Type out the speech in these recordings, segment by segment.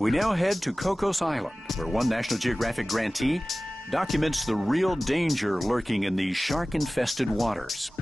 We now head to Cocos Island, where one National Geographic grantee documents the real danger lurking in these shark-infested waters.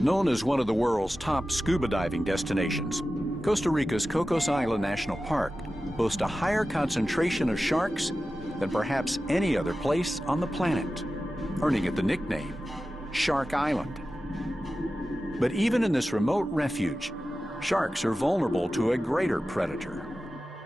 Known as one of the world's top scuba diving destinations, Costa Rica's Cocos Island National Park boasts a higher concentration of sharks than perhaps any other place on the planet, earning it the nickname Shark Island. But even in this remote refuge, sharks are vulnerable to a greater predator.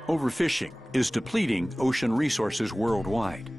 Overfishing is depleting ocean resources worldwide.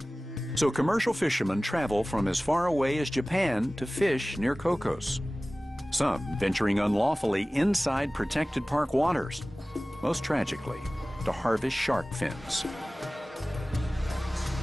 So commercial fishermen travel from as far away as Japan to fish near Cocos. Some venturing unlawfully inside protected park waters, most tragically, to harvest shark fins.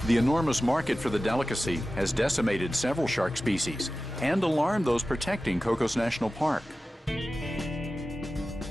The enormous market for the delicacy has decimated several shark species and alarmed those protecting Cocos National Park.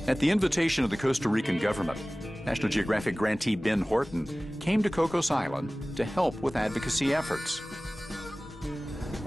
At the invitation of the Costa Rican government, National Geographic grantee Ben Horton came to Cocos Island to help with advocacy efforts.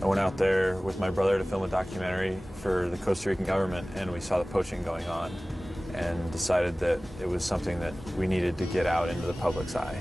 I went out there with my brother to film a documentary for the Costa Rican government, and we saw the poaching going on and decided that it was something that we needed to get out into the public's eye.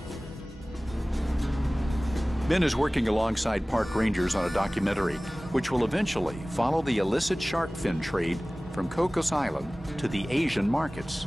Ben is working alongside park rangers on a documentary which will eventually follow the illicit shark fin trade from Cocos Island to the Asian markets.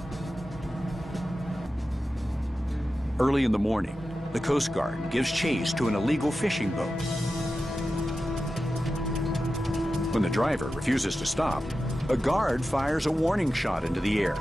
Early in the morning, the Coast Guard gives chase to an illegal fishing boat. When the driver refuses to stop, a guard fires a warning shot into the air.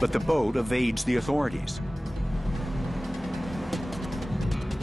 But the boat evades the authorities.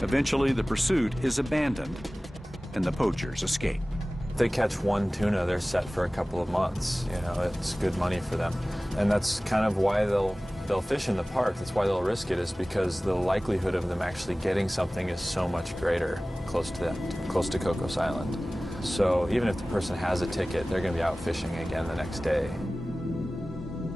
Eventually, the pursuit is abandoned and the poachers escape. If they catch one tuna, they're set for a couple of months. You know, it's good money for them. And that's kind of why they'll they'll fish in the park. That's why they'll risk it is because the likelihood of them actually getting something is so much greater close to them, close to Cocos Island. So even if the person has a ticket, they're going to be out fishing again the next day.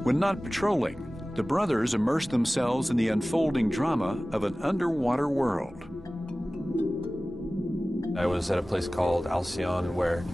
When not patrolling, the brothers immerse themselves in the unfolding drama of an underwater world. I was at a place called Alcyon where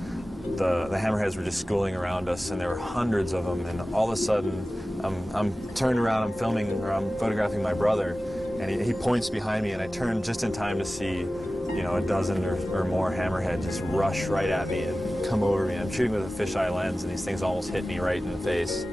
the, the hammerheads were just schooling around us, and there were hundreds of them, and all of a sudden, I'm, I'm turned around, I'm filming, or I'm photographing my brother, and he, he points behind me, and I turn just in time to see, you know, a dozen or, or more hammerhead just rush right at me and come over me. I'm shooting with a fisheye lens, and these things almost hit me right in the face.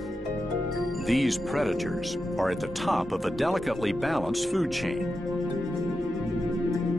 These predators are at the top of a delicately balanced food chain.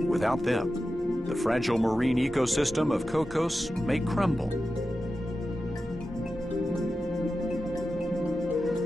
Without them, the fragile marine ecosystem of Cocos may crumble.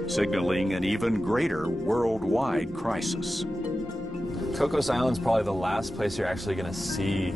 Signaling an even greater worldwide crisis. Cocos Island's probably the last place you're actually going to see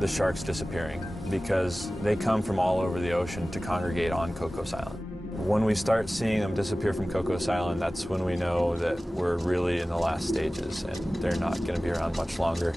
the sharks disappearing because they come from all over the ocean to congregate on Cocos Island. When we start seeing them disappear from Cocos Island, that's when we know that we're really in the last stages and they're not going to be around much longer.